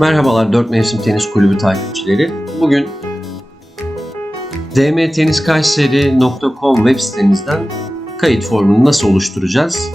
Merhabalar 4 Mevsim Tenis Kulübü takipçileri. Bugün dmteniskayseri.com web sitemizden kayıt formunu nasıl oluşturacağız?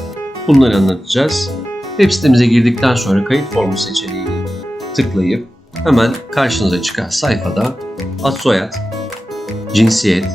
Bunları anlatacağız. Web sitemize girdikten sonra kayıt formu seçeneğini tıklayıp hemen karşınıza çıkan sayfada ad soyad, cinsiyet,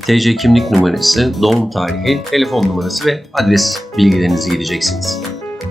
TC kimlik numarası, doğum tarihi, telefon numarası ve adres bilgilerinizi gireceksiniz.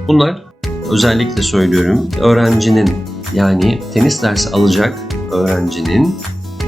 Bunlar özellikle söylüyorum öğrencinin yani tenis dersi alacak öğrencinin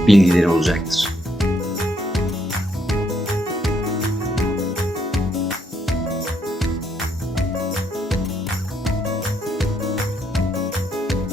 bilgileri olacaktır.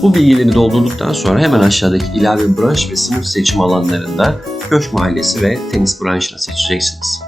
Bu bilgileri doldurduktan sonra hemen aşağıdaki ilave branş ve sınıf seçim alanlarında Köşk Mahallesi ve tenis branşını seçeceksiniz.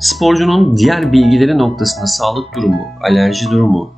Sporcunun diğer bilgileri noktasında sağlık durumu, alerji durumu,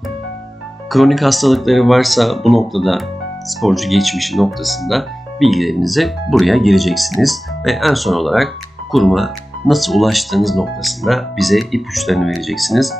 kronik hastalıkları varsa bu noktada sporcu geçmişi noktasında bilgilerinizi buraya gireceksiniz. Ve en son olarak kuruma nasıl ulaştığınız noktasında bize ipuçlarını vereceksiniz.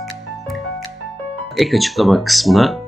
Ek açıklama kısmına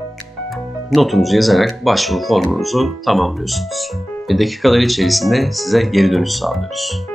notunuzu yazarak başvuru formunuzu tamamlıyorsunuz. Ve dakikalar içerisinde size geri dönüş sağlıyoruz.